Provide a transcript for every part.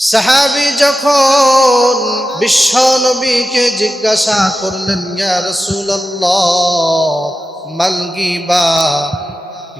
সাহাবি যখন বিশ্ব নবীকে জিজ্ঞাসা করলেন, ইয়া রাসূলুল্লাহ, মাল গিবা?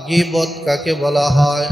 গিবত কাকে বলা হয়?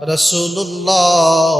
রাসূলুল্লাহ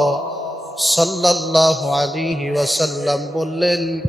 সাল্লাল্লাহু আলাইহি ওয়াসাল্লাম বললেন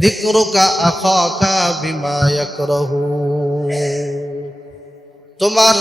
যিকরুকা আখাকা বিমা ইয়াকরাহু। তোমার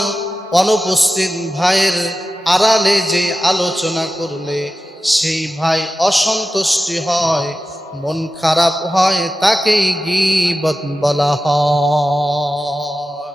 অনুপস্থিত ভাইয়ের আড়ালে যে আলোচনা করলে সেই ভাই অসন্তুষ্টি হয়, মন খারাপ হয়, তাকেই গিবত বলা হয়।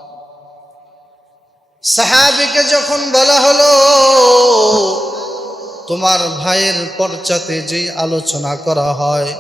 সাহাবিকে যখন বলা হলো, তোমার ভাইয়ের পর্চাতে যেই আলোচনা করা হয়,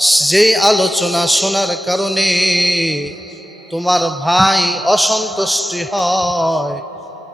যেই আলোচনা শোনার কারণে তোমার ভাই অসন্তুষ্টি হয়,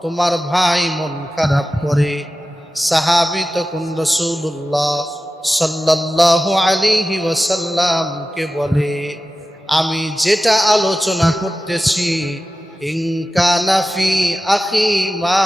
তোমার ভাই মন খারাপ করে সাহাবি তখন রসুল্লাহ সাল্লাল্লাহু আলিহি ওয়াসাল্লামকে বলে, আমি যেটা আলোচনা করতেছি ইনকানাফি আখি মা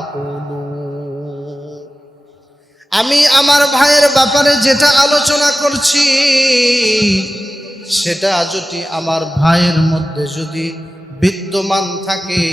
আকুলু। আমি আমার ভাইয়ের ব্যাপারে যেটা আলোচনা করছি, সেটা যদি আমার ভাইয়ের মধ্যে যদি বিদ্যমান থাকে,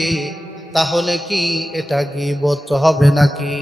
তাহলে কি এটা গিবত হবে নাকি?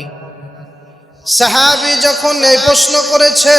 সাহাবি যখন এই প্রশ্ন করেছে,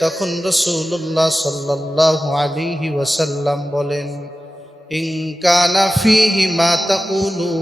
তখন রসুল্লাহ সাল্লাল্লাহু আলাইহি ওয়াসাল্লাম বলেন ইনকানা ফিহি মা তাকুলু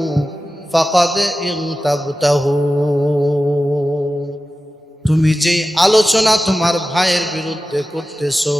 ফাকাদ ইনতাবতাহু তুমি যে আলোচনা তোমার ভাইয়ের বিরুদ্ধে করতেছো,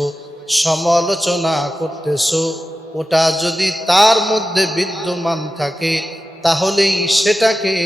সমালোচনা করতেছো, ওটা যদি তার মধ্যে বিদ্যমান থাকে তাহলেই সেটাকে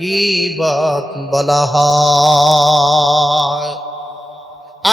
গিবত বলা হয়।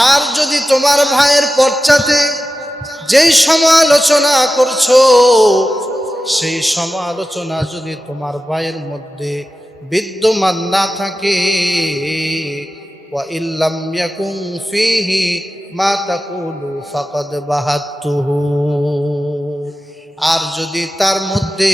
আর যদি তোমার ভাইয়ের পশ্চাতে যেই সমালোচনা করছ, সেই সমালোচনা যদি তোমার ভাইয়ের মধ্যে বিদ্যমান না থাকে ইল্লাম ইয়াকুন ফিহি মা তাকুলু ফাকাদ বাহাত্তুহু। আর যদি তার মধ্যে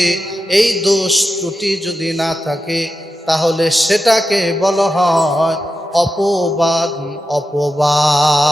এই দোষ ত্রুটি যদি না থাকে, তাহলে সেটাকে বলা হয় অপবাদ অপবাদ।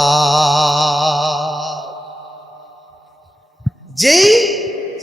যেই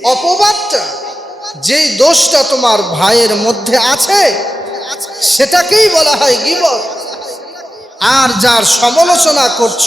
অপবাদটা, যেই দোষটা তোমার ভাইয়ের মধ্যে আছে, সেটাকেই বলা হয় গিবত। আর যার সমালোচনা করছ,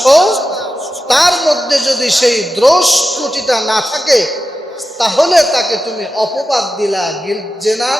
তার মধ্যে যদি সেই দোষ ত্রুটিটা না থাকে তাহলে তাকে তুমি অপবাদ দিলা যে না,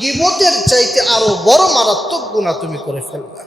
গিবতের চাইতে আরও বড় মারাত্মক গুণা তুমি করে ফেললা।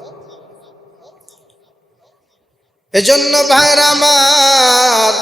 এজন্য ভাইরা আমার,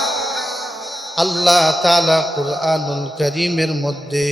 আল্লাহ তালা কুরআনুল করিমের মধ্যে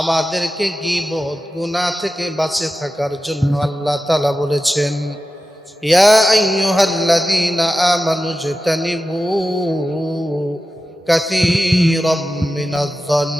আমাদেরকে গিবত গুণা থেকে বাঁচে থাকার জন্য আল্লাহ তালা বলেছেন, ইয়া আইয়ুহাল্লাযীনা আমানু জতানিবু কাসীরাম মিনাজ-যন্ন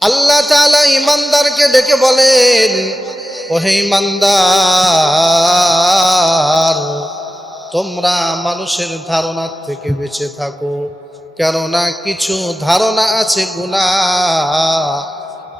আল্লাহ তাআলা ইমানদারকে ডেকে বলেন, ওহে ইমানদার তোমরা মানুষের ধারণার থেকে বেঁচে থাকো, কেননা কিছু ধারণা আছে গুণা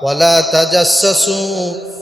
ওয়ালা তাজাসসু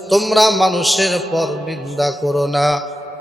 তোমরা মানুষের পর নিন্দা করো না।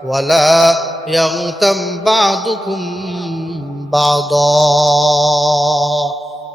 ওয়ালা ইয়াগতাম বাদুকুম বাদ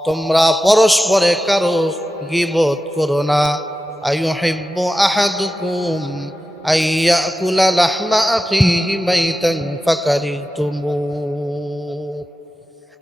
তোমরা পরস্পরে কারও গিবত করো না। আয়ুহিব্বু আহাদুকুম আইয়াকুলা লাহমা আখিহি মাইতান ফাকারিতুমু।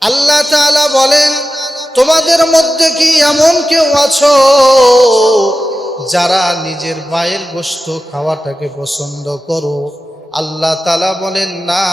আল্লাহ তাআলা বলেন, তোমাদের মধ্যে কি এমন কেউ আছো যারা নিজের ভাইয়ের গোস্ত খাওয়াটাকে পছন্দ করো? আল্লাহ তালা বলেন, না।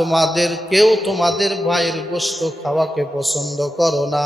তোমাদের, কেউ তোমাদের ভাইয়ের গোস্ত খাওয়াকে পছন্দ করো না।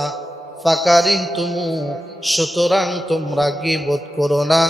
ফাকারিং তুমু সুতরাং তোমরা গিবোধ করো না।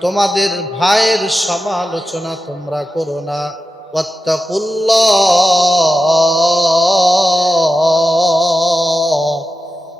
তোমাদের ভাইয়ের সমালোচনা তোমরা করো না।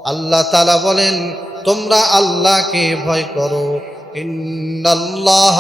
আল্লাহ তালা বলেন, তোমরা আল্লাহকে ভয় করো। ইন্নাল্লাহ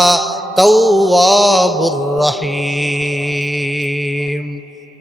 তাওয়াবুর রহিম।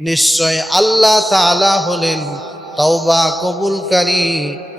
নিশ্চয় আল্লাহ তাআলা হলেন তওবা কবুলকারী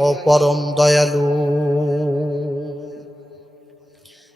ও পরম দয়ালু।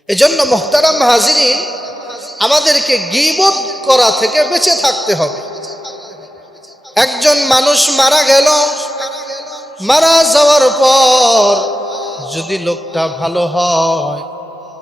এজন্য মোহতারাম হাজিরিন, আমাদেরকে গিবত করা থেকে বেঁচে থাকতে হবে। একজন মানুষ মারা গেল, মারা যাওয়ার পর যদি লোকটা ভালো হয়,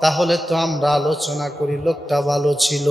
তাহলে তো আমরা আলোচনা করি, লোকটা ভালো ছিল।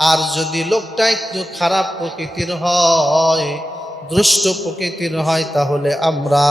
আর যদি লোকটা একটু খারাপ প্রকৃতির হয়, দুষ্ট প্রকৃতির হয়, তাহলে আমরা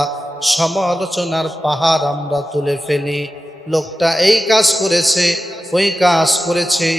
সমালোচনার পাহাড় আমরা তুলে ফেলি। লোকটা এই কাজ করেছে, ওই কাজ করেছে,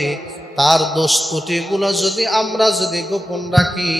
তার দোষ ত্রুটিগুলো যদি আমরা যদি গোপন রাখি,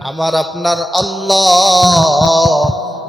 আমার আপনার আল্লাহ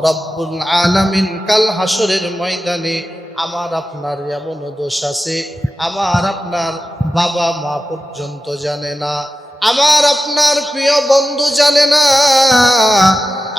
রব্বুল আলামিন কাল হাসরের ময়দানে আমার আপনার এমন দোষ আছে, আমার আপনার বাবা মা পর্যন্ত জানে না। আমার আপনার প্রিয় বন্ধু জানে না।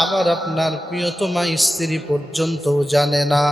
আমার আপনার প্রিয়তমা স্ত্রী পর্যন্তও জানে না।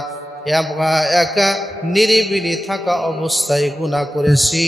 একা নিরিবিলি থাকা অবস্থায় গুণা করেছি।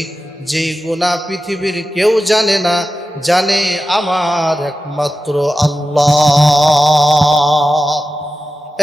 যেই গুণা পৃথিবীর কেউ জানে না, জানে আমার একমাত্র আল্লাহ।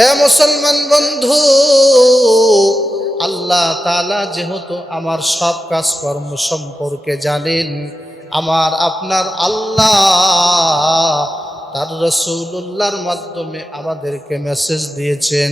এ মুসলমান বন্ধু আল্লাহ তালা যেহেতু আমার সব কাজকর্ম সম্পর্কে জানেন, আমার আপনার আল্লাহ তার রসুল্লাহর মাধ্যমে আমাদেরকে মেসেজ দিয়েছেন।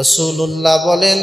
রসুল্লাহ বলেন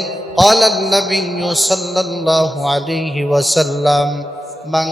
মাং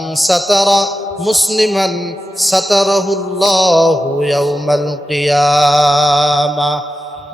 মুসলিমান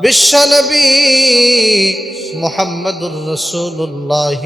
বিশ্বনবী মোহাম্মদুর রসুল্লাহ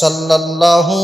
সাল্লাল্লাহু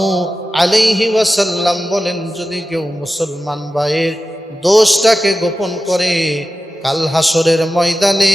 আলাইহি ওয়াসাল্লাম বলেন, যদি কেউ মুসলমান ভাইয়ের দোষটাকে গোপন করে, কাল হাসরের ময়দানে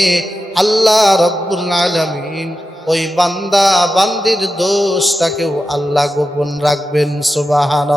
আল্লাহ রব্বুল আলামিন ওই বান্দা বান্দির দোষটাকেও আল্লাহ গোপন রাখবেন সুবাহান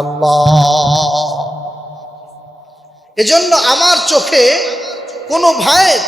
এজন্য আমার চোখে কোনো ভাইয়ের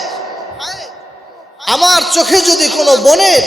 আমার চোখে যদি কোনো বনের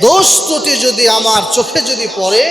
দোষ ত্রুটি যদি আমার চোখে যদি পড়ে,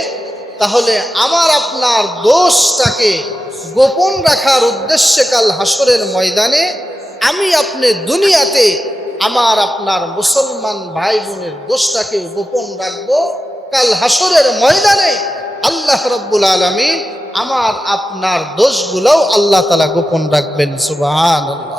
তাহলে আমার আপনার দোষটাকে গোপন রাখার উদ্দেশ্যে কাল হাসরের ময়দানে আমি আপনি দুনিয়াতে আমার আপনার মুসলমান ভাই বোনের দোষটাকে গোপন রাখব। কাল হাসরের ময়দানে আল্লাহ রব্বুল আলমী আমার আপনার দোষগুলোও আল্লাহ তালা গোপন রাখবেন আল্লাহ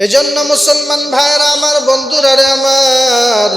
এজন্য মুসলমান ভাইরা আমার বন্ধুরা রে আমার,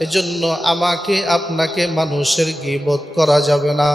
এজন্য আমাকে, আপনাকে মানুষের গিবোধ করা যাবে না,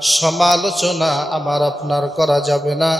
সমালোচনা আমার আপনার করা যাবে না।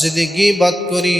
যদি গিবাদ করি,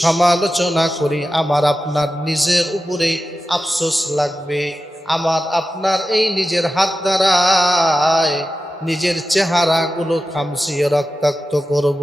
সমালোচনা করি, আমার আপনার নিজের উপরে আফসোস লাগবে। আমার আপনার এই নিজের হাত দ্বারায় নিজের চেহারাগুলো খামসিয়ে রক্তাক্ত করব।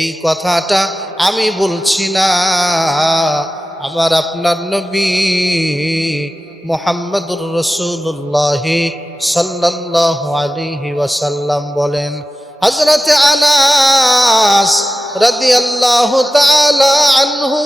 এই কথাটা আমি বলছি না। আমার আপনার নবী মোহাম্মদুর রসুল্লাহ সাল্লাহ আলিহি ওয়াসাল্লাম বলেন হজরত আনাস রাদিয়াল্লাহ তাআলা আনহু,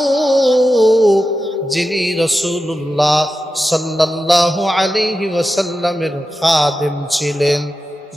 যিনি রসুল্লাহ সাল্লাহ আলিহি ওয়াসাল্লামের খাদেম ছিলেন।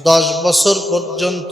দশ বছর পর্যন্ত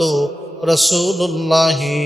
রসুল্লাহি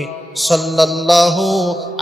সাল্লাল্লাহু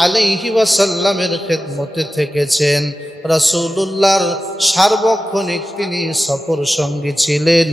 আলাইহি ওয়াসাল্লামের খেদমতে থেকেছেন। রসুল্লাহর সার্বক্ষণিক তিনি সফর সঙ্গী ছিলেন।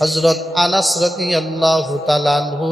হজরত আনাস রাতি আল্লাহ তালানহু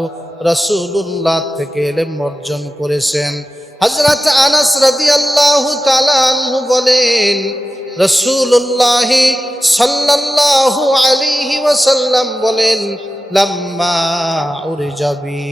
রসুল্লাহ থেকে এলেম অর্জন করেছেন। হজরত আনাস রাতি আল্লাহ তালানহু বলেন রসুল্লাহি সাল্লাল্লাহু আলাইহি ওয়াসাল্লাম বলেন, লাম্মা উড়ে যাবি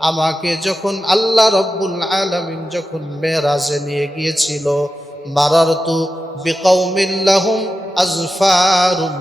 আমাকে যখন আল্লাহ রব্বুল আলমিন যখন মেরাজে নিয়ে গিয়েছিল আজফারুম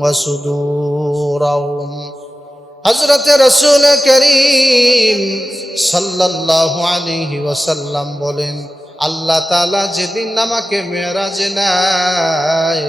ওয়া সুদুরাহুম। হযরতে রাসূল করিম সাল্লাল্লাহু ওয়াসাল্লাম বলেন, আল্লাহ যেদিন আমাকে মেরাজে নেয়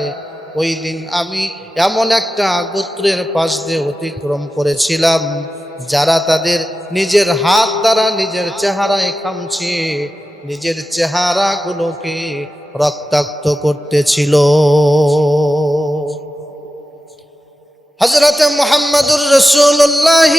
ওই দিন আমি এমন একটা গোত্রের পাশ দিয়ে অতিক্রম করেছিলাম, যারা তাদের নিজের হাত দ্বারা নিজের চেহারায় খামছে, নিজের চেহারাগুলোকে রক্তাক্ত করতেছিল। হজরত মোহাম্মদুর রসুল্লাহ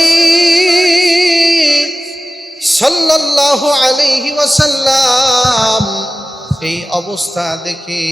সাল্লাল্লাহু আলাইহি ওয়াসাল্লাম এই অবস্থা দেখে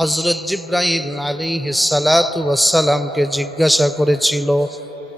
হজরত জিব্রাইল আলাইহি সালাতু ওয়াসসালামকে জিজ্ঞাসা করেছিল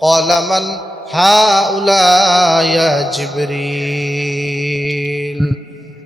কলামান হা উলায়া জিবরিল?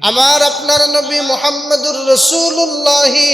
আমার আপনার নবী মুহাম্মদুর রসুল্লাহি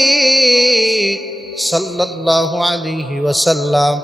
সাল্লাল্লাহু আলাইহি ওয়াসাল্লাম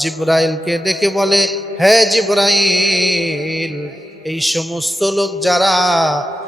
জিব্রাইলকে ডেকে বলে, হে জিব্রাইল, এই সমস্ত লোক যারা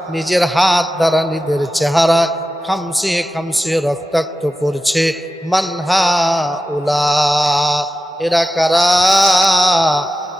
নিজের হাত দ্বারা নিজের চেহারা খামসিয়ে খামসিয়ে রক্তাক্ত করছে। মানহা উলা, এরা কারা?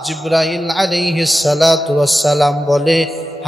জিব্রাইল আলাইহি সালাতু ওয়াসসালাম বলে,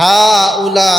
হা উলা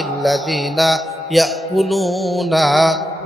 ইল্লাযিনা ইয়াকুলুনা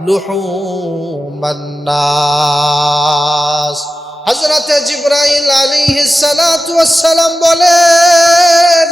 লুহুমান নাস। হযরতে জিব্রাইল আলাইহিস সালাতু ওয়াসসালাম বলেন,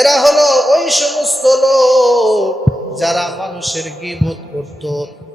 এরা হলো ওই সমস্ত লোক যারা মানুষের গিবত করত,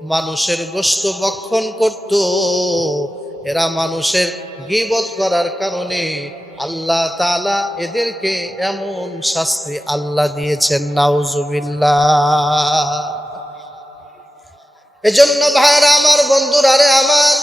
মানুষের গোস্ত বক্ষণ করত, এরা মানুষের গিবত করার কারণে আল্লাহ তাআলা এদেরকে এমন শাস্তি আল্লাহ দিয়েছেন, নাউজুবিল্লাহ। এজন্য ভাইরা আমার, বন্ধুরা রে আমার,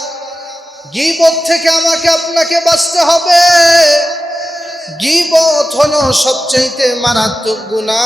গিবত থেকে আমাকে আপনাকে বাঁচতে হবে। গিবত হলো সবচাইতে মারাত্মক গুণা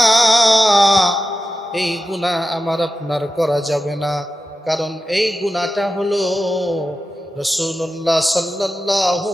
এই গুণা আমার আপনার করা যাবে না। কারণ এই গুণাটা হলো রসুল্লাহ সাল্লাল্লাহু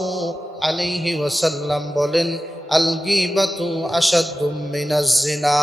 আলাইহি ওয়াসাল্লাম বলেন আল গিবাতু জিনা।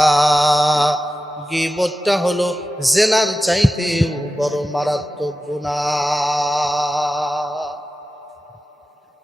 গিবতটা হলো জেনার চাইতেও বড় মারাত্মক গুণা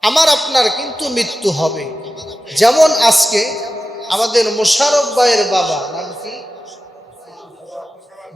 আমার আপনার কিন্তু মৃত্যু হবে। যেমন আজকে আমাদের মোশারফ ভাইয়ের বাবা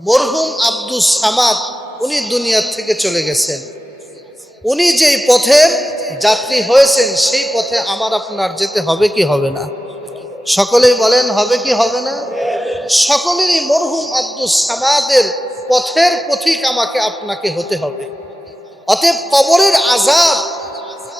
মরহুম আব্দুল সামাদ, উনি দুনিয়ার থেকে চলে গেছেন। উনি যেই পথের যাত্রী হয়েছেন, সেই পথে আমার আপনার যেতে হবে কি হবে না? সকলেই বলেন, হবে কি হবে না? সকলেরই মরহুম আব্দুল সামাদের পথের পথিক আমাকে আপনাকে হতে হবে। অতএব কবরের আজাব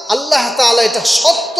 আল্লাহ তাআলা এটা সত্য।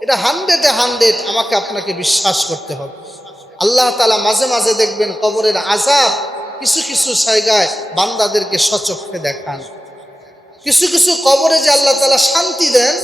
এটা হান্ড্রেডে হান্ড্রেড আমাকে আপনাকে বিশ্বাস করতে হবে। আল্লাহ তালা মাঝে মাঝে দেখবেন কবরের আজাব কিছু কিছু জায়গায় বান্দাদেরকে সচক্ষে দেখান। কিছু কিছু কবরে যে আল্লাহ তাআলা শান্তি দেন,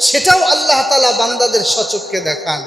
সেটাও আল্লাহ তালা বান্দাদের সচক্ষে দেখান।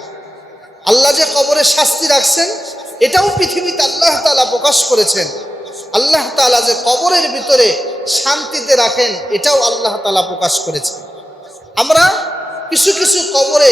আল্লাহ যে কবরে শাস্তি রাখছেন, এটাও পৃথিবীতে আল্লাহ তাআলা প্রকাশ করেছেন। আল্লাহ তাআলা যে কবরের ভিতরে শান্তিতে রাখেন, এটাও আল্লাহ তালা প্রকাশ করেছেন। আমরা কিছু কিছু কবরে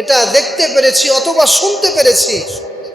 এটা দেখতে পেরেছি অথবা শুনতে পেরেছি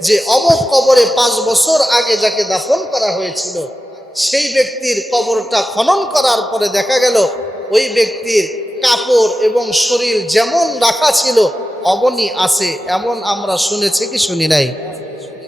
যে অমক কবরে পাঁচ বছর আগে যাকে দাফন করা হয়েছিল, সেই ব্যক্তির কবরটা খনন করার পরে দেখা গেল, ওই ব্যক্তির কাপড় এবং শরীর যেমন রাখা ছিল অমনই আছে। এমন আমরা শুনেছি কি শুনি নাই?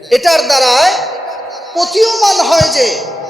এটার দ্বারায় প্রতীয়মান হয় যে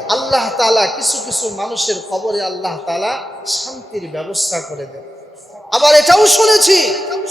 আল্লাহ তালা কিছু কিছু মানুষের কবরে আল্লাহ তালা শান্তির ব্যবস্থা করে দেন। আবার এটাও শুনেছি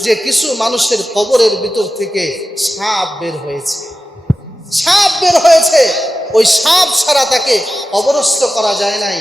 যে কিছু মানুষের কবরের ভিতর থেকে সাপ বের হয়েছে। সাপ বের হয়েছে। ওই সাপ ছাড়া তাকে কবরস্থ করা যায় নাই।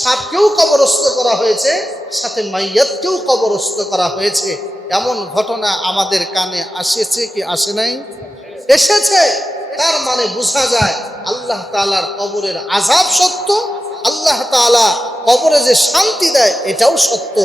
সাপকেও কবরস্থ করা হয়েছে, সাথে মাইয়াতকেও কবরস্থ করা হয়েছে। এমন ঘটনা আমাদের কানে আসেছে কি আসে নাই? এসেছে। তার মানে বোঝা যায় আল্লাহ তালার কবরের আজাব সত্য। আল্লাহ তালা কবরে যে শান্তি দেয়, এটাও সত্য।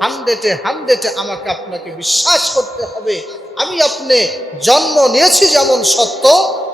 হান্ড্রেডে হান্ড্রেডে আমাকে আপনাকে বিশ্বাস করতে হবে। আমি আপনি জন্ম নিয়েছি যেমন সত্য,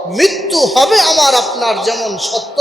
মৃত্যু হবে আমার আপনার যেমন সত্য।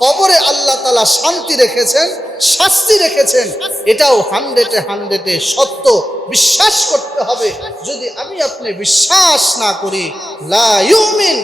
কবরে আল্লাহ তালা শান্তি রেখেছেন, শাস্তি রেখেছেন। এটাও হান্ড্রেডে হান্ড্রেডে সত্য। বিশ্বাস করতে হবে। যদি আমি আপনি বিশ্বাস না করি, লা ইউমিন,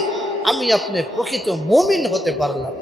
আমি আপনি প্রকৃত মুমিন হতে পারলাম।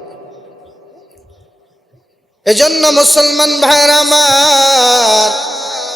এজন্য মুসলমান ভাইয়ের আমার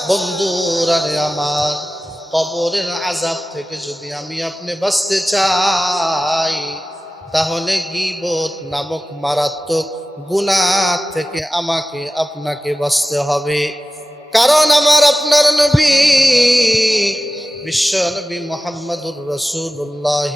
বন্ধুরা রে আমার, কবরের আজাব থেকে যদি আমি আপনি বাঁচতে চাই, তাহলে গিবত নামক মারাত্মক গুণা থেকে আমাকে আপনাকে বাঁচতে হবে। কারণ আমার আপনার নবী, বিশ্ব নবী মোহাম্মদুর রসুল্লাহ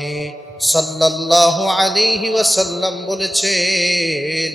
সাল্লাল্লাহু আলাইহি ওয়াসাল্লাম বলেছেন,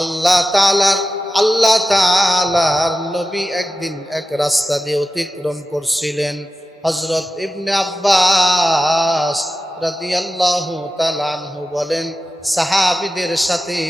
আল্লাহ তাআলার আল্লাহ তাআলার নবী একদিন এক রাস্তা দিয়ে অতিক্রম করছিলেন। হজরত ইবনে আব্বাস রাদিয়াল্লাহু তাআলা আনহু বলেন, সাহাবিদের সাথে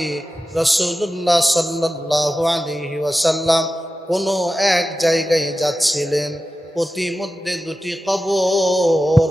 রসুল্লাহ সাল্লাহ আলহি ওয়াসাল্লাম কোনো এক জায়গায় যাচ্ছিলেন। প্রতিমধ্যে দুটি কবর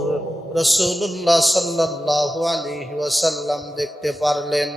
রসুল্লাহ সাল্লাহ আলহি ওয়াসাল্লাম দেখতে পারলেন।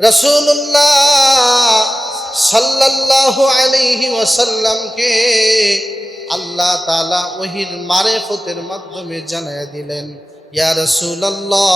রসুল্লাহ সাল্লাহ আলহি ওয়াসাল্লামকে আল্লাহ তালা ওহির মারেফতের মাধ্যমে জানায় দিলেন, ইয়া রসুল্লাহ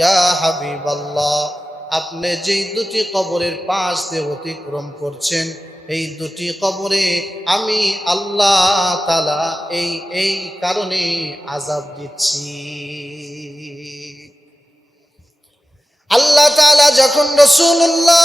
ইয়া হাবিবাল্লাহ, আপনি যেই দুটি কবরের পাশ দিয়ে অতিক্রম করছেন, এই দুটি কবরে আমি আল্লাহ তালা এই এই কারণে আজাব দিচ্ছি। আল্লাহ তালা যখন রসুল্লাহ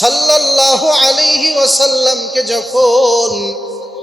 সাল্লাল্লাহু আলাইহি ওয়াসাল্লামকে যখন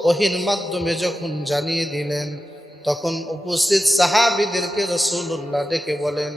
ওহির মাধ্যমে যখন জানিয়ে দিলেন, তখন উপস্থিত সাহাবিদেরকে রসুল্লাহ ডেকে বলেন,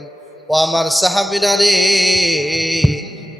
ও আমার সাহাবিরা রে,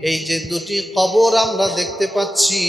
এই যে দুটি কবর আমরা দেখতে পাচ্ছি,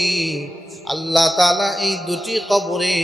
আল্লাহ তালা এই দুটি কবরে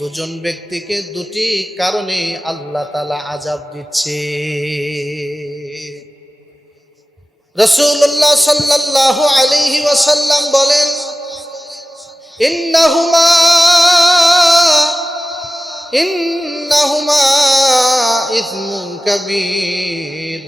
দুজন ব্যক্তিকে দুটি কারণে আল্লাহ তালা আজাব দিচ্ছে। রসুল্লাহ সাল্লাহ আলিহি ওয়াসাল্লাম বলেন, ইন্নাহুমা ইন্নাহুমা ইসমুন কবির।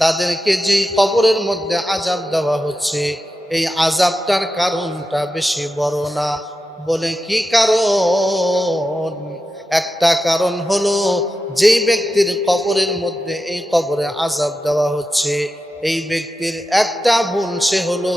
তাদেরকে যেই কবরের মধ্যে আজাব দেওয়া হচ্ছে, এই আজাবটার কারণটা বেশি বড় না। বলে, কি কারণ? একটা কারণ হলো, যেই ব্যক্তির কবরের মধ্যে এই কবরে আজাব দেওয়া হচ্ছে, এই ব্যক্তির একটা ভুল সে হলো,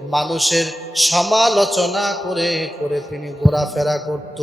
মানুষের সমালোচনা করে করে তিনি ঘোরাফেরা করত।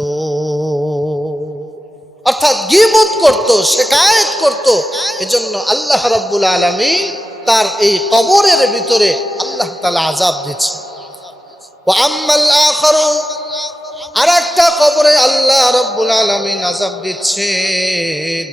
অর্থাৎ গিবত করত, শেকায়ত করত। এজন্য আল্লাহ রব্বুল আলমী তার এই কবরের ভিতরে আল্লাহ তালা আজাব দিচ্ছে আর একটা কবরে আল্লাহ রব্বুল আলমিন আজাব দিচ্ছেন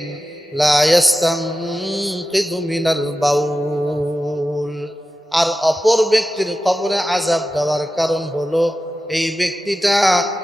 আর অপর ব্যক্তির কবরে আজাব দেওয়ার কারণ হলো, এই ব্যক্তিটা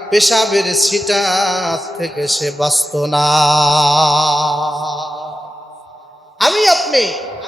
পেশাবের ছিটা থেকে সে বাঁচত না। আমি আপনি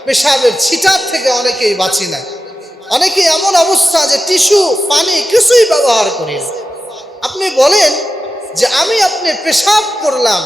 পেশাবের ছিটার থেকে অনেকেই বাঁচি না অনেকে এমন অবস্থা যে টিস্যু, পানি কিছুই ব্যবহার করি না। আপনি বলেন যে আমি আপনি পেশাব করলাম,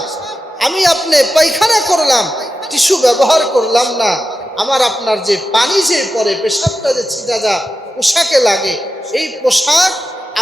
আমি আপনি পায়খানা করলাম, টিস্যু ব্যবহার করলাম না। আমার আপনার যে পানি যে পরে, পেশাবটা যে ছিটা যা পোশাকে লাগে, এই পোশাক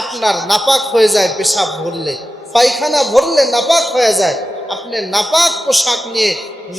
আপনার নাপাক হয়ে যায় পেশাব ভরলে। পায়খানা ভরলে নাপাক হয়ে যায়। আপনি নাপাক পোশাক নিয়ে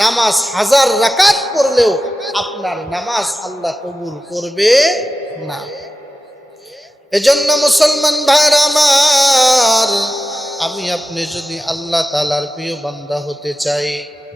নামাজ হাজার রাকাত করলেও আপনার নামাজ আল্লাহ কবুল করবে না। এজন্য মুসলমান ভাইরা আমার, আমি আপনি যদি আল্লাহ তালার প্রিয় বান্দা হতে চাই,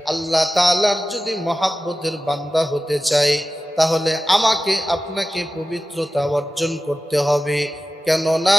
আল্লাহ তালার যদি মহাব্বতের বান্দা হতে চাই, তাহলে আমাকে, আপনাকে পবিত্রতা অর্জন করতে হবে। কেননা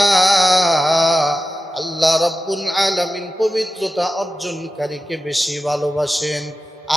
আল্লাহ রব্বুল আলমিন পবিত্রতা অর্জনকারীকে বেশি ভালোবাসেন।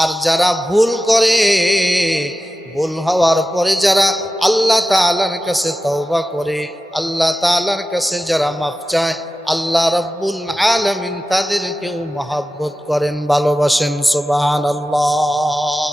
আর যারা ভুল করে, ভুল হওয়ার পরে যারা আল্লাহ তালার কাছে তওবা করে, আল্লাহ তালার কাছে যারা মাপ চায়, আল্লাহ রব্বুল আলমিন তাদেরকেও মহাব্বত করেন, ভালোবাসেন সুবাহান আল্লাহ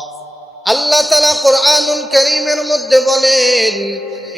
আল্লাহ তালা কোরআনুল করিমের মধ্যে বলেন,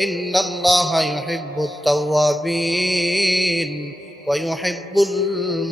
ইন্নাল্লাহ ইউহিব্বুত তাওয়াবিন। ওয়া ইউহিব্বুল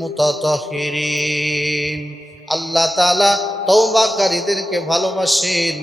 মুতাতাহহিরিন আল্লাহ তাআলা তওবাকারীদেরকে ভালোবাসেন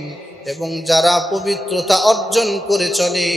এবং যারা পবিত্রতা অর্জন করে চলে,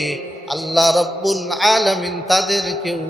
আল্লাহ রব্বুল আলামিন তাদেরকেও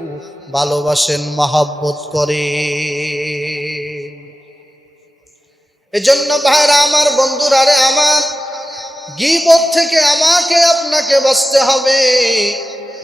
ভালোবাসেন, মহাব্বত করে এজন্য ভাইরা আমার, বন্ধুরা আমার, গিবত থেকে আমাকে আপনাকে বাঁচতে হবে।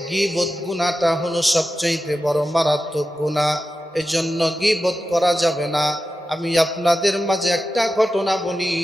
গিবত গুণাটা হলো সবচেয়ে বড় মারাত্মক গুণা। এজন্য গিবত করা যাবে না। আমি আপনাদের মাঝে একটা ঘটনা বলি,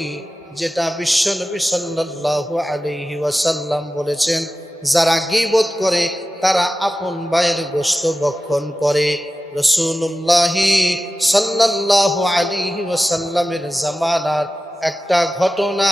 যেটা বিশ্বনবী সাল্লাল্লাহু আলাইহি ওয়াসাল্লাম বলেছেন, যারা গিবত করে, তারা আপন ভাইয়ের গোস্ত বক্ষণ করে। রসুল্লাহি সাল্লাল্লাহু আলাইহি ওয়াসাল্লামের জামানার একটা ঘটনা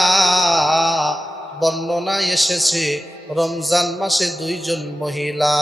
বর্ণনা এসেছে। রমজান মাসে দুইজন মহিলা,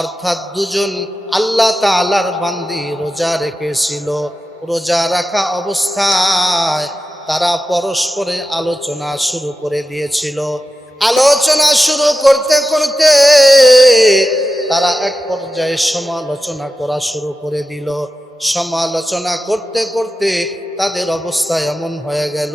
অর্থাৎ দুজন আল্লাহ তালার বান্দি রোজা রেখেছিল। রোজা রাখা অবস্থায় তারা পরস্পরে আলোচনা শুরু করে দিয়েছিল। আলোচনা শুরু করতে করতে তারা এক পর্যায়ে সমালোচনা করা শুরু করে দিল। সমালোচনা করতে করতে তাদের অবস্থা এমন হয়ে গেল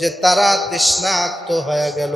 যে তারা তৃষ্ণাক্ত হয়ে গেল।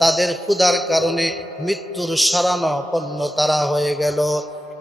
তাদের ক্ষুধার কারণে মৃত্যুর শরণাপন্ন তারা হয়ে গেল।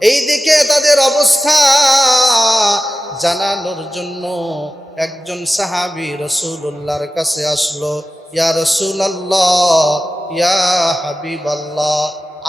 এই দিকে তাদের অবস্থা জানানোর জন্য একজন সাহাবি রসুল্লাহর কাছে আসলো, ইয়া রসুল আল্লাহ ইয়া হাবিব আল্লাহ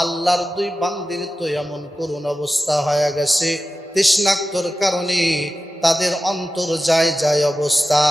আল্লাহর দুই বান্দির তো এমন করুণ অবস্থা হয়ে গেছে। তৃষ্ণাক্তর কারণে তাদের অন্তর যায় যায় অবস্থা।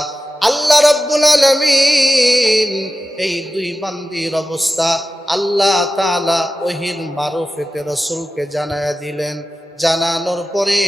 আল্লাহ রব্বুল আলমিন এই দুই বান্দির অবস্থা আল্লাহ তাআলা ওহির মারুফেতে রসুলকে জানায়া দিলেন। জানানোর পরে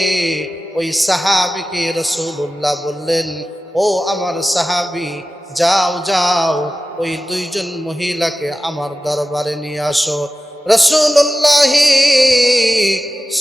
ওই সাহাবিকে রসুল্লাহ বললেন, ও আমার সাহাবি, যাও যাও, ওই দুইজন মহিলাকে আমার দরবারে নিয়ে আসো। রসুল্লাহি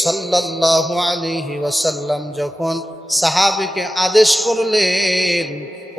সাল্লাল্লাহু আলাইহি ওয়াসাল্লাম যখন সাহাবিকে আদেশ করলেন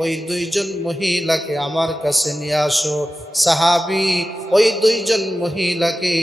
ওই দুইজন মহিলাকে আমার কাছে নিয়ে আসো। সাহাবি, ওই দুইজন মহিলাকে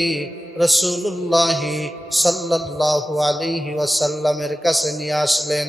রসুল্লাহি সাল্লাল্লাহু আলাইহি ওয়াসাল্লামের কাছে নিয়ে আসলেন।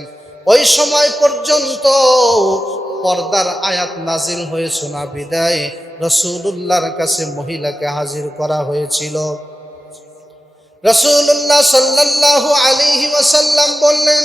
ওই সময় পর্যন্ত পর্দার আয়াত নাজিল হয়েছে না, বিদায় রসুল্লাহর কাছে মহিলাকে হাজির করা হয়েছিল। রসুল্লাহ সাল্লাল্লাহু আলাইহি ওয়াসাল্লাম বললেন,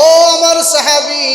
ও আমার সাহাবি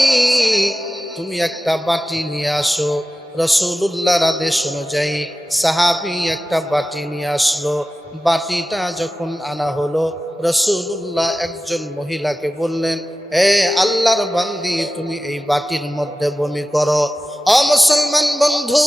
তুমি একটা বাটি নিয়ে আসো। রসুল্লাহর আদেশ অনুযায়ী সাহাবি একটা বাটি নিয়ে আসলো। বাটিটা যখন আনা হলো রসুল্লাহ একজন মহিলাকে বললেন, এ আল্লাহর বান্দি, তুমি এই বাটির মধ্যে বমি করো। অ মুসলমান বন্ধু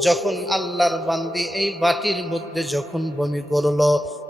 যখন আল্লাহর বান্দি এই বাটির মধ্যে যখন বমি করল,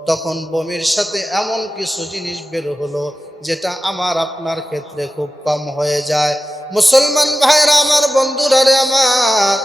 তখন বমির সাথে এমন কিছু জিনিস বের হলো যেটা আমার আপনার ক্ষেত্রে খুব কম হয়ে যায়। মুসলমান ভাইরা আমার বন্ধুরা রে আমার,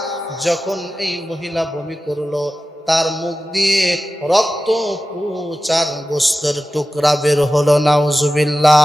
যখন এই মহিলা বমি করল, তার মুখ দিয়ে রক্ত পুচার গোস্তের টুকরা বের হলো, নাউজুবিল্লাহ।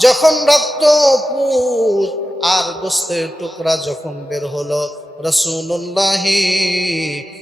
যখন রক্ত পুচ আর গোস্তের টুকরা যখন বের হলো রসুল্লাহি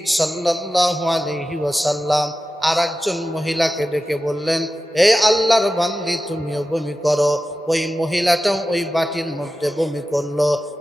সাল্লাল্লাহু আলাইহি ওয়াসাল্লাম আর একজন মহিলাকে ডেকে বললেন এই আল্লাহর বান্দি, তুমিও বমি করো। ওই মহিলাটাও ওই বাটির মধ্যে বমি করল।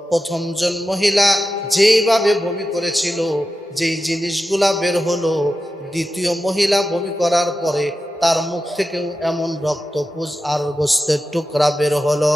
প্রথমজন মহিলা যেইভাবে বমি করেছিল, যেই জিনিসগুলা বের হলো, দ্বিতীয় মহিলা বমি করার পরে তার মুখ থেকেও এমন রক্তপুজ আর গোস্তের টুকরা বের হলো।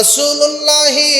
রসুল্লাহি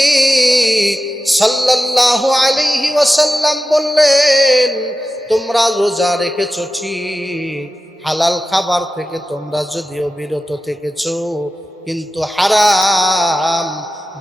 সাল্লাল্লাহু আলিহি ওয়াসাল্লাম বললেন, তোমরা রোজা রেখেছ ঠিক, হালাল খাবার থেকে তোমরা যদিও বিরত থেকেছ, কিন্তু হারাম,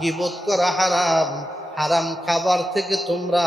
গিবত করা হারাম হারাম খাবার থেকে তোমরা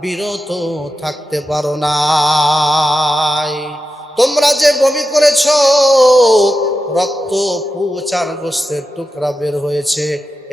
বিরত থাকতে পারো নাই। তোমরা যে বমি করেছ, রক্ত পুচার গোস্তের টুকরা বের হয়েছে।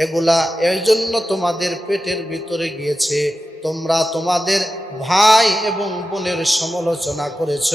এগুলা এর জন্য তোমাদের পেটের ভিতরে গিয়েছে। তোমরা তোমাদের ভাই এবং বোনের সমালোচনা করেছ,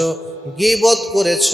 গিবত করেছ,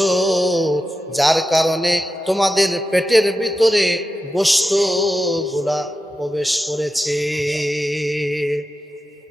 যার কারণে তোমাদের পেটের ভিতরে গোস্তগুলা প্রবেশ করেছে।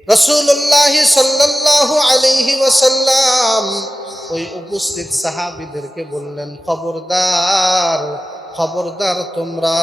রসুল্লাহ সাল্লাল্লাহু আলাইহি ওয়াসাল্লাম ওই উপস্থিত সাহাবিদেরকে বললেন, খবরদার খবরদার, তোমরা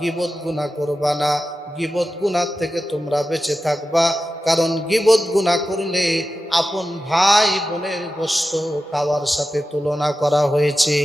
গিবত গুণা করবা না। গিবত গুণার থেকে তোমরা বেঁচে থাকবা। কারণ গিবত গুণা করলে আপন ভাই বোনের গোস্ত খাওয়ার সাথে তুলনা করা হয়েছে।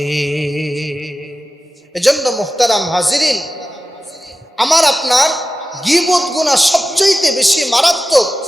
এজন্য মোহতারাম হাজিরিন, আমার আপনার গিবত গুণা সবচাইতে বেশি মারাত্মক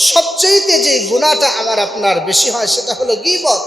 সবচাইতে যে গুণাটা আমার আপনার বেশি হয় সেটা হলো গিবত।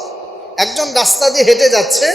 একজন রাস্তা দিয়ে হেঁটে যাচ্ছে,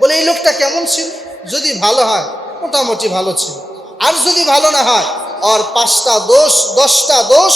বলে, এই লোকটা কেমন ছিল? যদি ভালো হয়, মোটামুটি ভালো ছিল। আর যদি ভালো না হয়, আর পাঁচটা দোষ, দশটা দোষ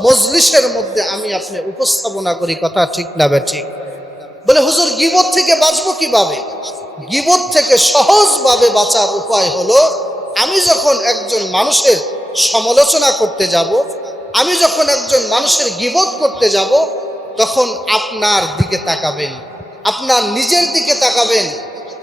মজলিসের মধ্যে আমি আপনি উপস্থাপনা করি, কথা ঠিক না ঠিক? বলে, হুজুর, গিবত থেকে বাঁচবো কীভাবে? গিবত থেকে সহজভাবে বাঁচার উপায় হলো, আমি যখন একজন মানুষের সমালোচনা করতে যাব আমি যখন একজন মানুষের গিবত করতে যাব, তখন আপনার দিকে তাকাবেন। আপনার নিজের দিকে তাকাবেন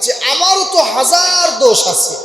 যে আমারও তো হাজার দোষ আছে।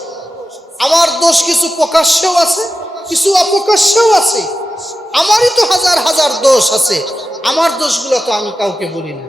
আমার দোষ কিছু প্রকাশ্যেও আছে, কিছু অপ্রকাশ্যেও আছে। আমারই তো হাজার হাজার দোষ আছে। আমার দোষগুলো তো আমি কাউকে বলি না।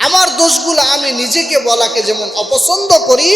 আমার দোষগুলো আমি নিজেকে বলাকে যেমন অপছন্দ করি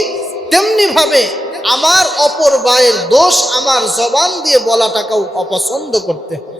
তেমনি ভাবে আমার অপর বায়ের দোষ আমার জবান দিয়ে বলাটাকেও অপছন্দ করতে হবে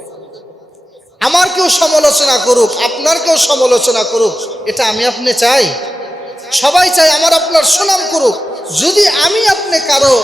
আমার কেউ সমালোচনা করুক, আপনার কেউ সমালোচনা করুক, এটা আমি আপনি চাই। সবাই চাই আমার আপনার সুনাম করুক। যদি আমি আপনি কারও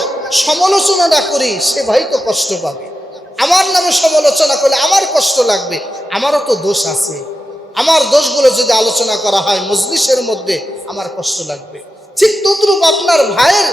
সমালোচনাটা করি, সে ভাই তো কষ্ট পাবে। আমার নামে সমালোচনা করলে আমার কষ্ট লাগবে, আমারও তো দোষ আছে। আমার দোষগুলো যদি আলোচনা করা হয়, মজলিসের মধ্যে আমার কষ্ট লাগবে। ঠিক তদ্রুপ আপনার ভাইয়ের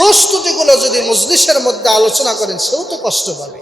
দোষ ত্রুটিগুলো যদি মজলিসের মধ্যে আলোচনা করেন, সেও তো কষ্ট পাবে।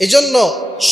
এই জন্য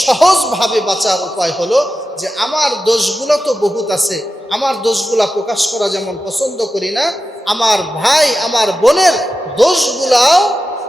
সহজভাবে বাঁচার উপায় হলো যে আমার দোষগুলো তো বহুত আছে, আমার দোষগুলা প্রকাশ করা যেমন পছন্দ করি না, আমার ভাই, আমার বোনের দোষগুলাও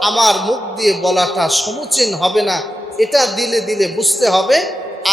আমার মুখ দিয়ে বলাটা সমুচীন হবে না, এটা দিলে দিলে বুঝতে হবে,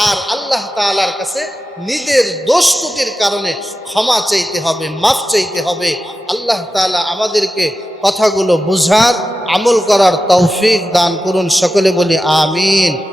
আর আল্লাহ তালার কাছে নিজের দোষ ত্রুটির কারণে ক্ষমা চাইতে হবে, মাফ চাইতে হবে। আল্লাহ তালা আমাদেরকে কথাগুলো বুঝার, আমল করার তৌফিক দান করুন। সকলে বলি আমিন।